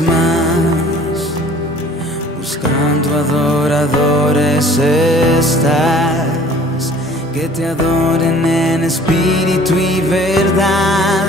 Más, buscando adoradores estás, que te adoren en espíritu y verdad.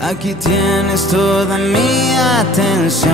Aquí tienes toda mi atención.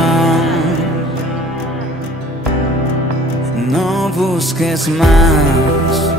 No busques más,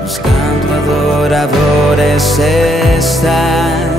buscando adoradores estás,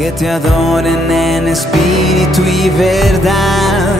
que te adoren en espíritu y verdad.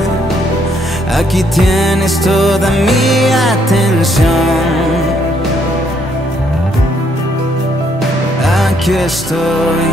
Aquí tienes toda mi atención. Aquí estoy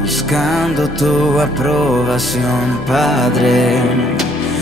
buscando tu aprobación, Padre.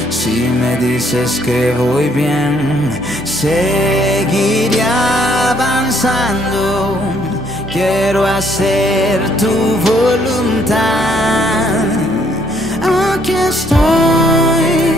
Si me dices que voy bien, seguiré avanzando. Quiero hacer tu voluntad. Aquí estoy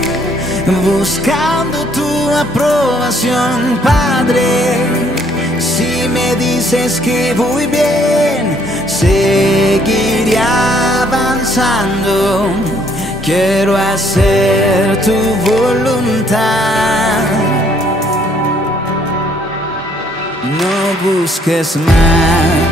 buscando tu aprobación, Padre. Si me dices que voy bien, seguiré avanzando. Quiero hacer tu voluntad. No busques más,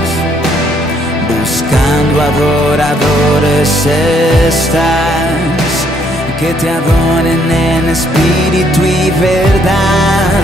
buscando adoradores estás, que te adoren en espíritu y verdad.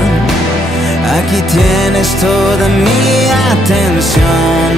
Aquí tienes toda mi atención.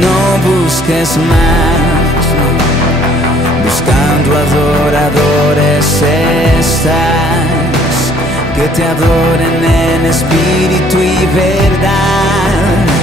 No busques más, buscando adoradores estás, que te adoren en espíritu y verdad.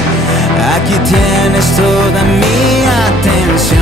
Aquí tienes toda mi atención.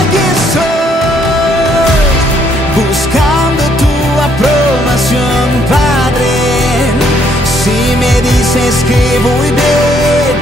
Aquí estoy buscando tu aprobación, Padre. Si me dices que voy bien,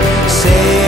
seguiré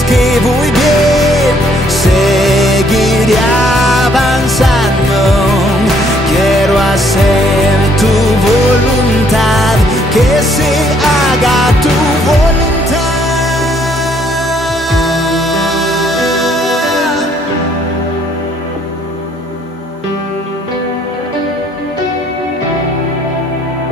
que voy bien, seguiré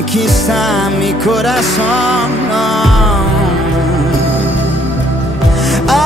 aquí está mi corazón. oh.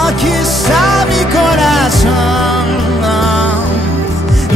Aquí está mi corazón. No,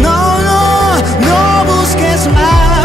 no, no, no busques más.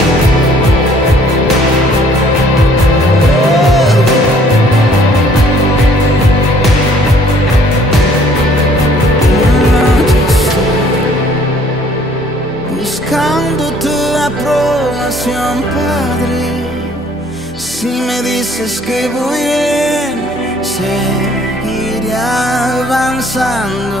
Dices que voy bien, seguiré avanzando.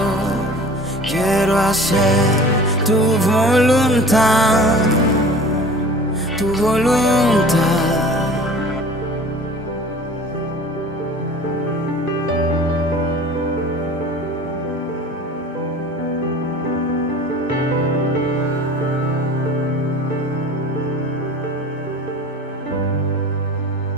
Quiero hacer tu voluntad, tu voluntad.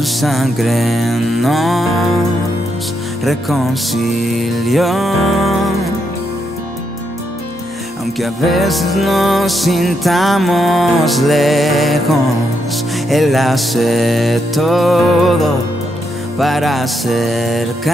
Su sangre nos reconcilió. Aunque a veces nos sintamos lejos, Él hace todo para acercarnos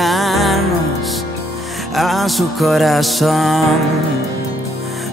a su corazón.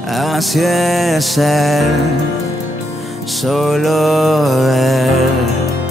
Así es Él, solo Él.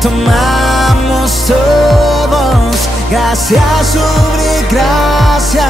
Tomamos todos, gracia sobre gracia,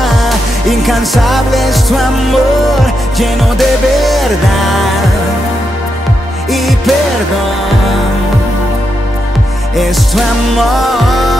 incansable es tu amor, lleno de verdad y perdón es tu amor.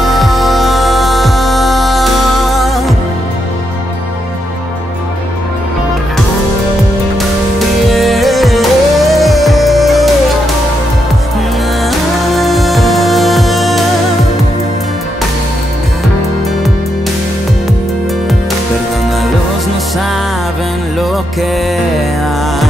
Que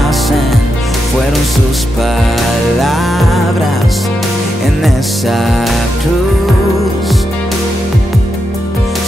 hacen. Fueron sus palabras en esa cruz.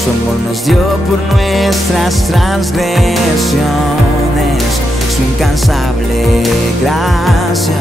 Su amor nos dio por nuestras transgresiones, su incansable gracia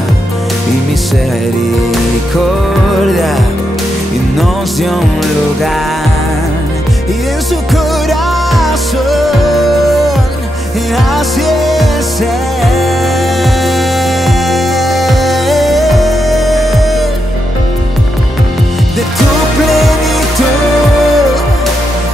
y misericordia, y nos dio un lugar, y en su corazón saciese de tu plenitud.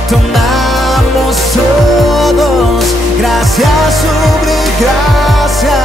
Tomamos todos gracia sobre gracia,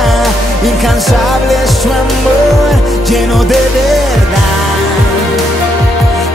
incansable es tu amor, lleno de verdad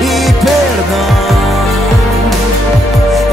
y perdón.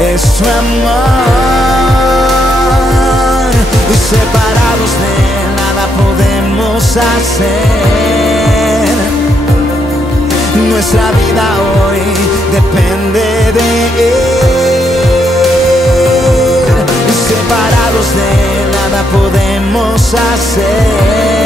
Es tu amor separados de nada podemos hacer. Nuestra vida hoy depende de Él. Separados de nada podemos hacer.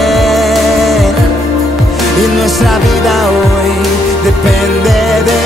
Y nuestra vida hoy depende de Él.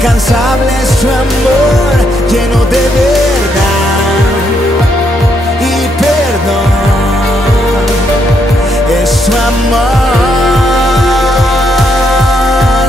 Incansable es tu amor, lleno de verdad y perdón. Es tu amor.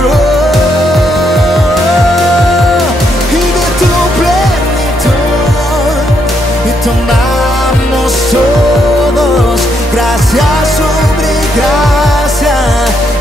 oh, y de tu plenitud. Y tomamos todos. Gracias sobre gracia.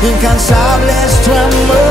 Incansable es tu amor,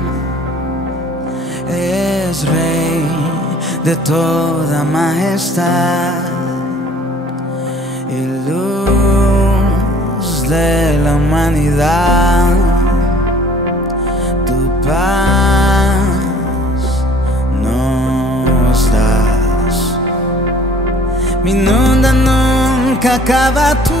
tu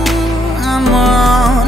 amor.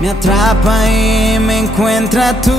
Me atrapa y me encuentra tu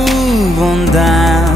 bondad.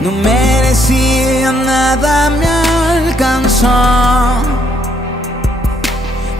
No merecía nada, me alcanzó.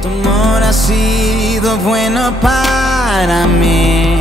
Tu amor ha sido bueno para mí.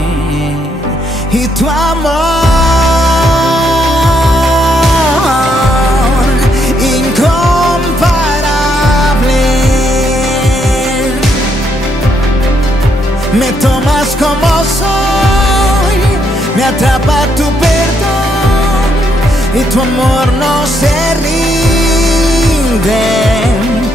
Y tu amor Me tomas como soy, me atrapa tu perdón y tu amor no se rinde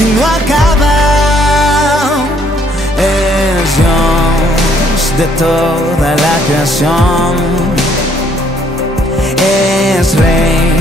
y no acaba. Es Dios de toda la creación, es Rey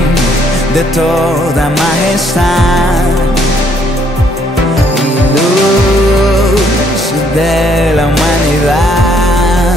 de toda majestad de la humanidad.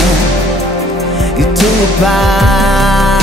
Y tu paz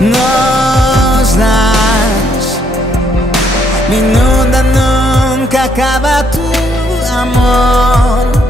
nos das. Me inunda nunca acaba tu amor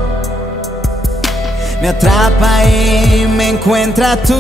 me atrapa y me encuentra tu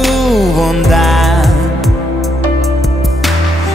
bondad.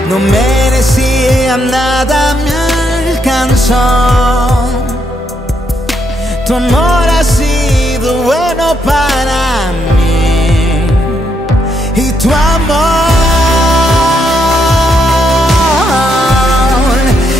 No merecía nada, me alcanzó. Tu amor ha sido bueno para mí y tu amor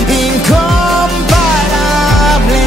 incomparable.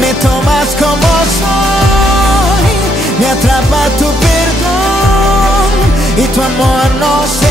Me tomas como soy, me atrapa tu perdón y tu amor no se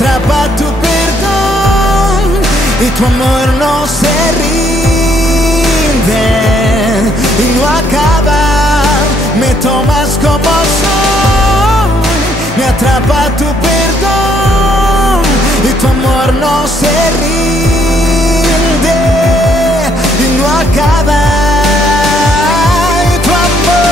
atrapa tu perdón y tu amor no se rinde y no acaba, me tomas como soy.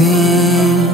ti.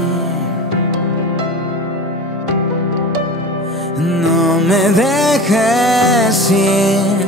No me dejes ir.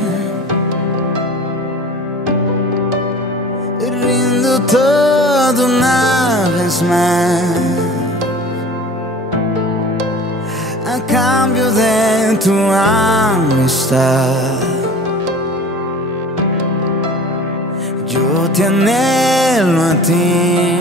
Rindo todo una vez más a cambio de tu amistad. Yo te anhelo a ti.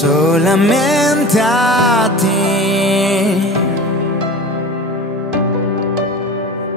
solamente a ti.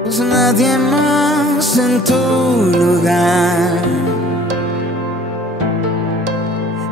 Pues nadie más en tu lugar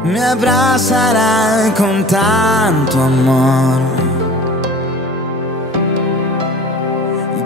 me abrazará con tanto amor.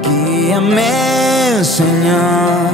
Guíame, Señor,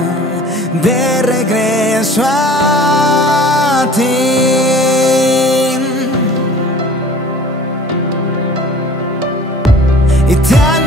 de regreso a ti. down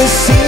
decir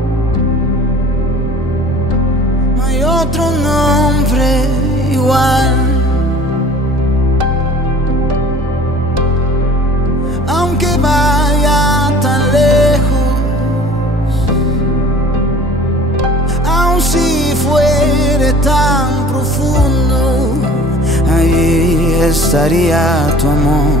estaría tu amor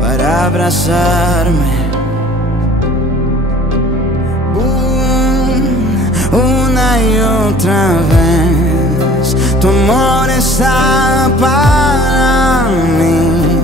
para abrazarme. Un- Una y otra vez, tu amor está para mí.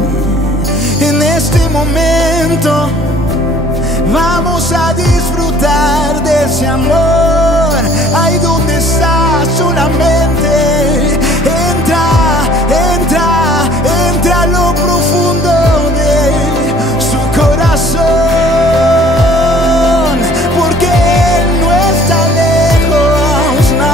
En este momento vamos a disfrutar de ese amor. Ahí donde estás solamente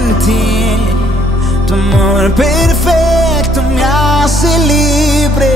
en tu amor perfecto me hace libre.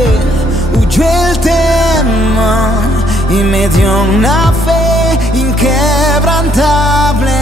Huyó el temor y me dio una fe inquebrantable.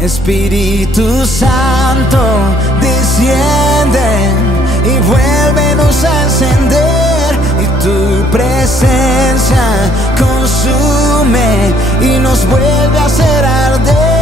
Espíritu Santo, desciende y vuélvenos a encender. Y tu presencia consume y nos vuelve a hacer arder.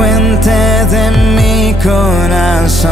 Fuente de mi corazón.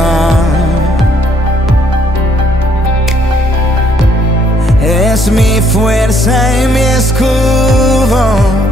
Es mi fuerza y mi escudo.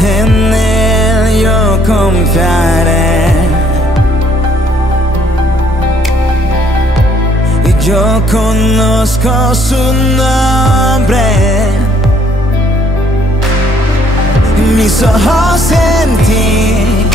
En él yo confiaré. Y yo conozco su nombre. Mis ojos en ti,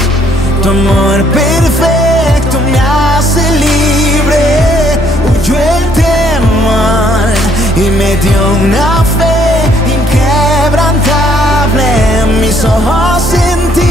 tu amor perfecto me hace libre. Huyó el temor y me dio una fe inquebrantable. Mis ojos en ti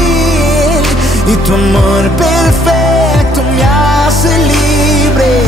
y tu amor perfecto me hace libre.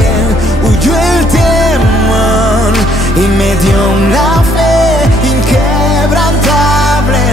Huyó el temor y me dio una fe inquebrantable.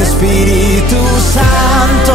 Espíritu Santo,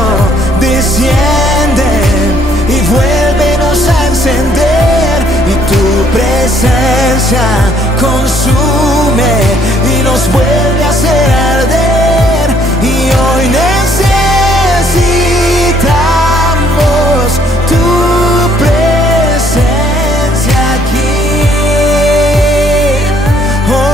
desciende y vuélvenos a encender. Y tu presencia consume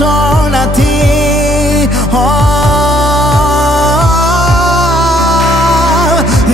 corazón a ti. Oh,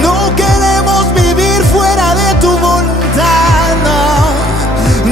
no queremos vivir fuera de tu voluntad. No,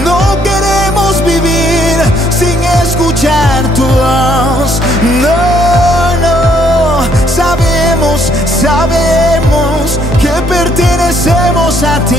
no queremos vivir sin escuchar tu voz. No, no, sabemos, sabemos que pertenecemos a ti,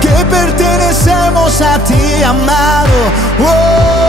que pertenecemos a ti, amado. Oh,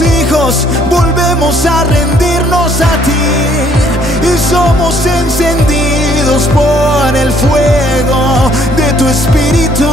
hijos volvemos a rendirnos a ti y somos encendidos por el fuego de tu espíritu.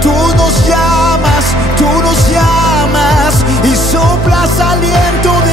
Tú nos llamas, tú nos llamas y soplas aliento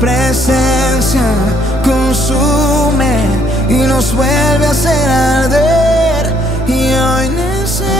presencia consume y nos vuelve a hacer arder. Y hoy necesitamos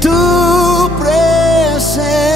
tu presencia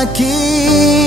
aquí.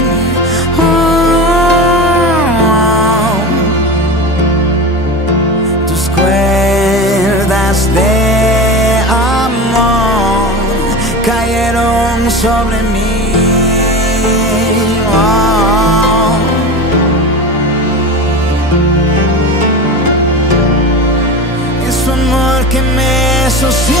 Que me sostiene,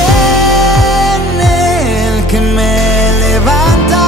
el que me levanta,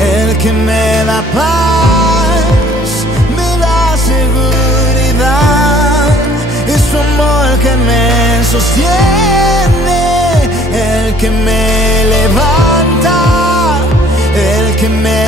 el que me da paz, me da seguridad. Es su amor que me sostiene, el que me levanta, el que me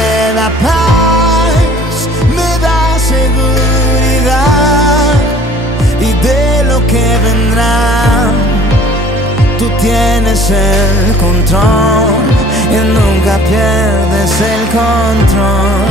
Tú tienes el control y nunca pierdes el control.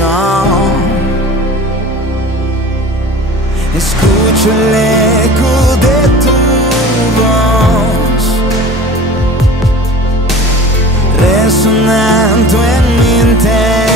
No. Escucho el eco de tu voz resonando en mi interior.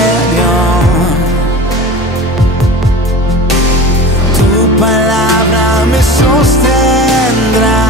sostendrá.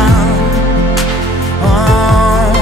Oh,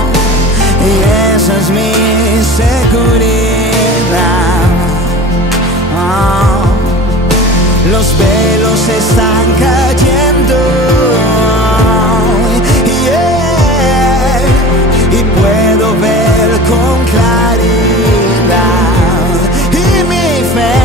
y esa es mi seguridad. Oh, los velos están cayendo. Y puedo ver con claridad. Y mi fe,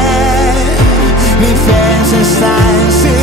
mi fe se está encendiendo.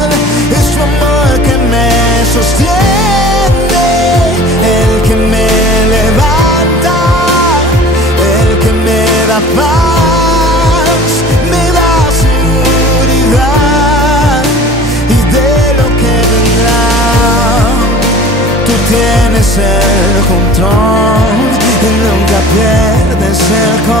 shall call.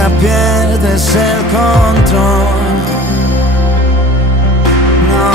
Nunca pierdes el control. No,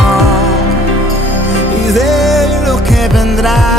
y de lo que vendrá,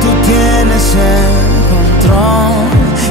tú tienes el control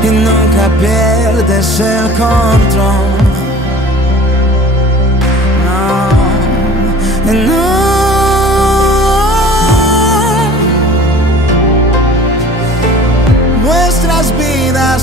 y nunca pierdes el control. No.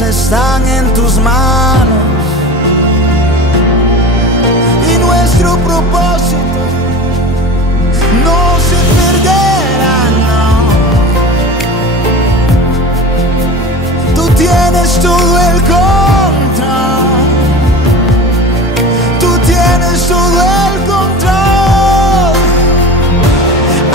Están en tus manos y nuestro propósito no se perderá, no. Tú tienes todo el control,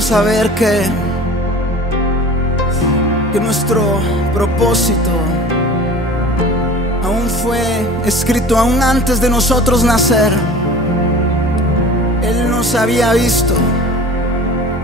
saber que, que nuestro propósito aún fue escrito aún antes de nosotros nacer. Él nos había visto.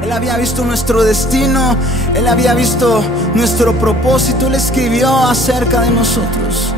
Él había visto nuestro destino, Él había visto nuestro propósito, Él escribió acerca de nosotros.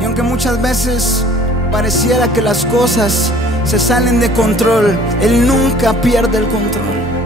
Y aunque muchas veces pareciera que las cosas se salen de control, Él nunca pierde el control.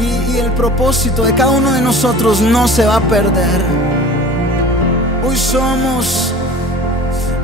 Y, el propósito de cada uno de nosotros no se va a perder. Hoy somos,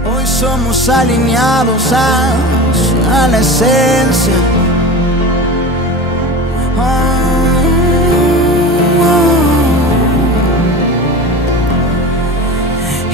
hoy somos alineados a la esencia.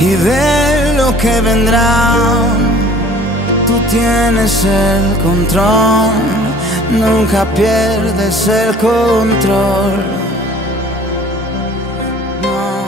Y de lo que vendrá, tú tienes el control, nunca pierdes el control. No.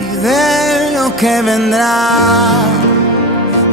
Y de lo que vendrá,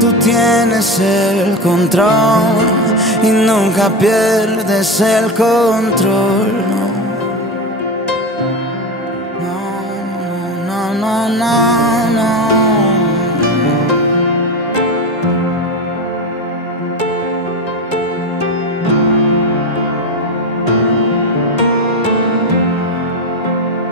tú tienes el control y nunca pierdes el control. No, no, no, no, no. Ahí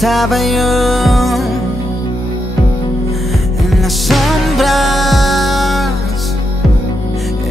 estaba yo en las sombras,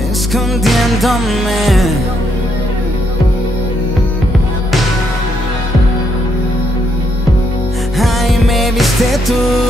escondiéndome. Ahí me viste tú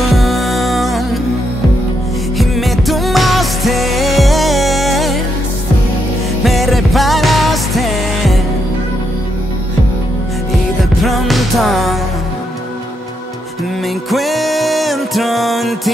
me encuentro en ti.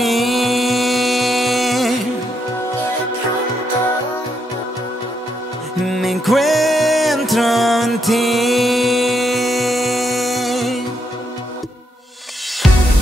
Me encuentro en ti.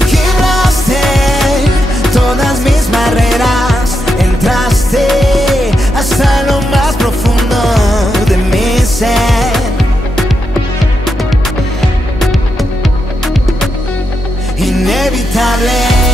Quebraste todas mis barreras, entraste hasta lo más profundo de mi ser. Inevitable.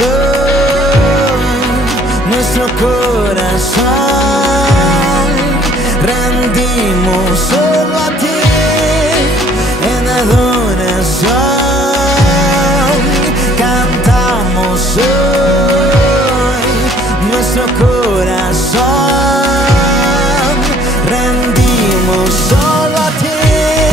Hoy nuestro corazón